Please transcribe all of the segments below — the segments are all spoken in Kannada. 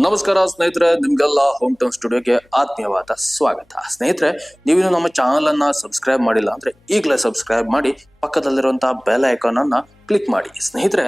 ನಮಸ್ಕಾರ ಸ್ನೇಹಿತರೆ, ನಿಮ್ಗೆಲ್ಲ ಹೋಮ್ ಟೌನ್ ಸ್ಟುಡಿಯೋಗೆ ಆತ್ಮೀಯವಾದ ಸ್ವಾಗತ. ಸ್ನೇಹಿತರೆ, ನೀವಿನ್ನು ನಮ್ಮ ಚಾನಲ್ ಅನ್ನ ಸಬ್ಸ್ಕ್ರೈಬ್ ಮಾಡಿಲ್ಲ ಅಂದ್ರೆ ಈಗಲೇ ಸಬ್ಸ್ಕ್ರೈಬ್ ಮಾಡಿ ಪಕ್ಕದಲ್ಲಿರುವಂತಹ ಬೆಲ್ ಐಕಾನ್ ಅನ್ನ ಕ್ಲಿಕ್ ಮಾಡಿ. ಸ್ನೇಹಿತರೆ,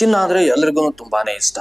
ಚಿನ್ನ ಅಂದ್ರೆ ಎಲ್ರಿಗೂ ತುಂಬಾನೇ ಇಷ್ಟ.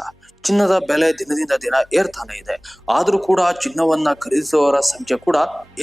ಚಿನ್ನದ ಬೆಲೆ ದಿನದಿಂದ ದಿನ ಏರ್ತಾನೆ ಇದೆ. ಆದ್ರೂ ಕೂಡ ಚಿನ್ನವನ್ನ ಖರೀದಿಸುವವರ ಸಂಖ್ಯೆ ಕೂಡ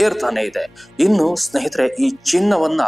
ಏರ್ತಾನೆ ಇದೆ. ಇನ್ನು ಸ್ನೇಹಿತರೆ, ಈ ಚಿನ್ನವನ್ನ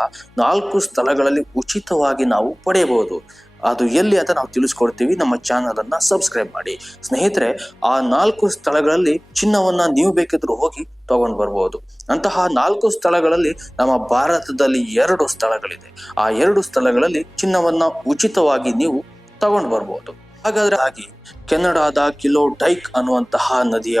ನಾಲ್ಕು ಸ್ಥಳಗಳಲ್ಲಿ ಉಚಿತವಾಗಿ ನಾವು ಪಡೆಯಬಹುದು. ಅದು ಎಲ್ಲಿ ಅಂತ ನಾವು ತಿಳಿಸ್ಕೊಡ್ತೀವಿ. ನಮ್ಮ ಚಾನಲ್ ಅನ್ನ ಸಬ್ಸ್ಕ್ರೈಬ್ ಮಾಡಿ. ಸ್ನೇಹಿತರೆ, ಆ ನಾಲ್ಕು ಸ್ಥಳಗಳಲ್ಲಿ ಚಿನ್ನವನ್ನ ನೀವು ಬೇಕಿದ್ರು ಹೋಗಿ ತಗೊಂಡು ಬರ್ಬೋದು. ಅಂತಹ ನಾಲ್ಕು ಸ್ಥಳಗಳಲ್ಲಿ ನಮ್ಮ ಭಾರತದಲ್ಲಿ ಎರಡು ಸ್ಥಳಗಳಿದೆ. ಆ ಎರಡು ಸ್ಥಳಗಳಲ್ಲಿ ಚಿನ್ನವನ್ನ ಉಚಿತವಾಗಿ ನೀವು ತಗೊಂಡು ಬರ್ಬೋದು. ಹಾಗಾದ್ರೆ ಹಾಗೆ ಕೆನಡಾದ ಕಿಲೋ ಡೈಕ್ ಅನ್ನುವಂತಹ ನದಿಯ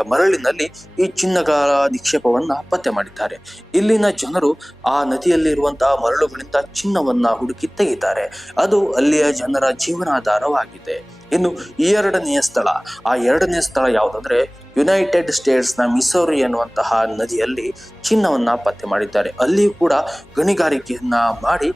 ಮರಳಿನಲ್ಲಿ ಈ ಚಿನ್ನಗಾರ ನಿಕ್ಷೇಪವನ್ನ ಪತ್ತೆ ಮಾಡಿದ್ದಾರೆ. ಇಲ್ಲಿನ ಜನರು ಆ ನದಿಯಲ್ಲಿರುವಂತಹ ಮರಳುಗಳಿಂದ ಚಿನ್ನವನ್ನ ಹುಡುಕಿ ತೆಗಿತಾರೆ ಅದು ಅಲ್ಲಿಯ ಜನರ ಜೀವನಾಧಾರವಾಗಿದೆ. ಇನ್ನು ಎರಡನೆಯ ಸ್ಥಳ, ಆ ಎರಡನೇ ಸ್ಥಳ ಯಾವುದಂದ್ರೆ ಯುನೈಟೆಡ್ ಸ್ಟೇಟ್ಸ್ನ ಮಿಸೋರಿ ಎನ್ನುವಂತಹ ನದಿಯಲ್ಲಿ ಚಿನ್ನವನ್ನ ಪತ್ತೆ ಮಾಡಿದ್ದಾರೆ. ಅಲ್ಲಿಯೂ ಕೂಡ ಗಣಿಗಾರಿಕೆಯನ್ನ ಮಾಡಿ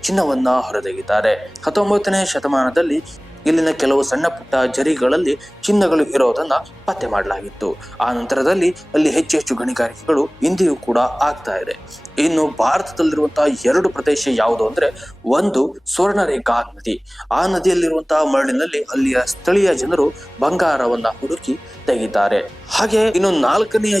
ಚಿನ್ನವನ್ನ ಹೊರತೆಗಿದ್ದಾರೆ ಹತ್ತೊಂಬತ್ತನೇ ಶತಮಾನದಲ್ಲಿ ಇಲ್ಲಿನ ಕೆಲವು ಸಣ್ಣ ಪುಟ್ಟ ಜರಿಗಳಲ್ಲಿ ಚಿನ್ನಗಳು ಇರೋದನ್ನ ಪತ್ತೆ ಮಾಡಲಾಗಿತ್ತು. ಆ ನಂತರದಲ್ಲಿ ಅಲ್ಲಿ ಹೆಚ್ಚು ಹೆಚ್ಚು ಗಣಿಗಾರಿಕೆಗಳು ಇಂದಿಯೂ ಕೂಡ ಆಗ್ತಾ ಇದೆ. ಇನ್ನು ಭಾರತದಲ್ಲಿರುವಂತಹ ಎರಡು ಪ್ರದೇಶ ಯಾವುದು ಅಂದ್ರೆ ಒಂದು ಸ್ವರ್ಣರೇಖಾ ನದಿ. ಆ ನದಿಯಲ್ಲಿರುವಂತಹ ಮರಳಿನಲ್ಲಿ ಅಲ್ಲಿಯ ಸ್ಥಳೀಯ ಜನರು ಬಂಗಾರವನ್ನ ಹುಡುಕಿ ತೆಗಿತಾರೆ ಹಾಗೆ ಇನ್ನು ನಾಲ್ಕನೆಯ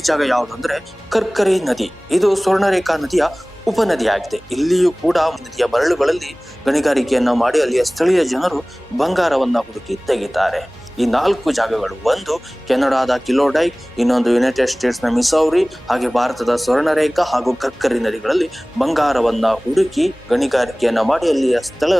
ಜಾಗ ಯಾವುದು ಅಂದ್ರೆ ಕರ್ಕರಿ ನದಿ. ಇದು ಸ್ವರ್ಣರೇಖಾ ನದಿಯ ಉಪನದಿಯಾಗಿದೆ. ಇಲ್ಲಿಯೂ ಕೂಡ ನದಿಯ ಮರಳುಗಳಲ್ಲಿ ಗಣಿಗಾರಿಕೆಯನ್ನು ಮಾಡಿ ಅಲ್ಲಿಯ ಸ್ಥಳೀಯ ಜನರು ಬಂಗಾರವನ್ನು ಹುಡುಕಿ ತೆಗಿತಾರೆ. ಈ ನಾಲ್ಕು ಜಾಗಗಳು, ಒಂದು ಕೆನಡಾದ ಕಿಲೋಡೈಕ್ ಇನ್ನೊಂದು ಯುನೈಟೆಡ್ ಸ್ಟೇಟ್ಸ್ನ ಮಿಸೌರಿ ಹಾಗೆ ಭಾರತದ ಸ್ವರ್ಣರೇಖಾ ಹಾಗೂ ಕರ್ಕರಿ ನದಿಗಳಲ್ಲಿ ಬಂಗಾರವನ್ನ ಹುಡುಕಿ ಗಣಿಗಾರಿಕೆಯನ್ನು ಮಾಡಿ ಅಲ್ಲಿಯ ಸ್ಥಳ,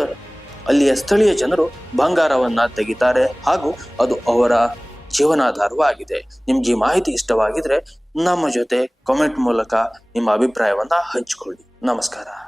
ಅಲ್ಲಿಯ ಸ್ಥಳೀಯ ಜನರು ಬಂಗಾರವನ್ನ ತೆಗಿತಾರೆ. ಹಾಗೂ ಅದು ಅವರ ಜೀವನಾಧಾರವಾಗಿದೆ ನಿಮ್ಗೆ ಈ ಮಾಹಿತಿ ಇಷ್ಟವಾಗಿದ್ರೆ ನಮ್ಮ ಜೊತೆ ಕಾಮೆಂಟ್ ಮೂಲಕ ನಿಮ್ಮ ಅಭಿಪ್ರಾಯವನ್ನ ಹಂಚಿಕೊಳ್ಳಿ. ನಮಸ್ಕಾರ.